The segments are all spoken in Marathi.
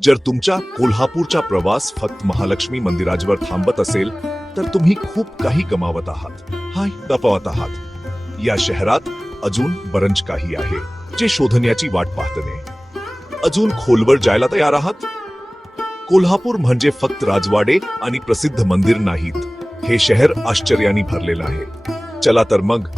जर तुमच्या कोल्हापूरचा प्रवास फक्त महालक्ष्मी मंदिराजवर थांबत असेल तर तुम्ही खूप काही गमावत आहात. हाय तपवत आहात. या शहरात अजून बरंच काही आहे जे शोधण्याची वाट पाहतने अजून खोलवर जायला तयार आहात? कोल्हापूर म्हणजे फक्त राजवाडे आणि प्रसिद्ध मंदिर नाहीत. हे शहर आश्चर्याने भरलेलं आहे. चला तर मग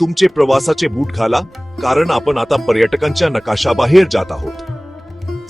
तुमचे प्रवासाचे बूट घाला कारण आपण आता पर्यटकांच्या नकाशाबाहेर जात आहोत.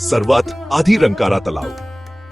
सर्वात आधी रंकारा तलाव.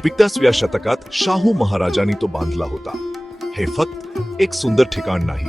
विकतासव्या शतकात शाहू महाराजांनी तो बांधला होता. हे फक्त एक सुंदर ठिकाण नाही.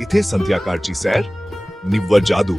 इथे संध्याकाळची सैर निव्वळ जादू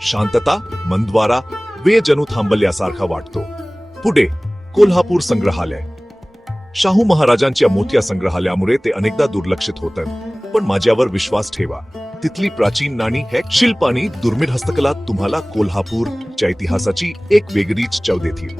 शांतता मंदवारा वे जणू थांबल्यासारखा वाटतो. पुढे कोल्हापूर संग्रहालय. शाहू महाराजांच्या मोठ्या संग्रहालयामुळे ते अनेकदा दुर्लक्षित होतं पण माझ्यावर विश्वास ठेवा. तिथली प्राचीन नाणी हे शिल्पानी दुर्मिळ हस्तकला तुम्हाला कोल्हापूर नाशिकच्या इतिहासाची एक वेगळीच चव देतील.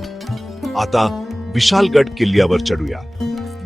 आता विशालगड किल्ल्यावर चढूया.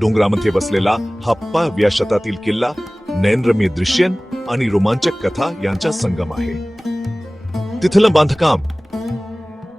डोंगरामध्ये बसलेला हप्पा व्या शतातील किल्ला नैनरम्य दृश्य आणि रोमांचक कथा यांचा संगम आहे. तिथलं बांधकाम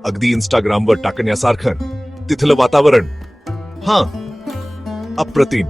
अगदी इंस्टाग्रामवर टाकण्यासारखं तिथलं वातावरण हा अप्रतिम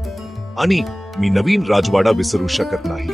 आणि मी नवीन राजवाडा विसरू शकत नाही.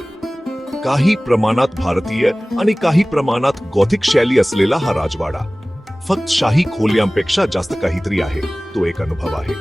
काही प्रमाणात भारतीय आणि काही प्रमाणात गॉथिक शैली असलेला हा राजवाडा. फक्त शाही खोल्यांपेक्षा जास्त काहीतरी आहे तो एक अनुभव आहे.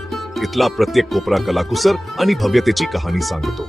इथला प्रत्येक कोपरा कलाकुसर आणि भव्यतेची कहाणी सांगतो.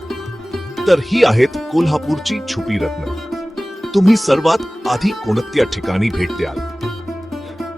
तर ही आहेत कोल्हापूरची छुपी रत्न. तुम्ही सर्वात आधी कोणत्या ठिकाणी भेट द्याल?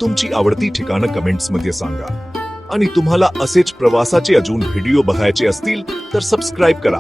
तुमची आवडती ठिकाणं कमेंट्समध्ये सांगा. आणि तुम्हाला असेच प्रवासाचे अजून व्हिडिओ बघायचे असतील तर सबस्क्राईब करा.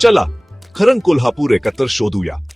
चला खरं कोल्हापूर एकत्र शोधूया.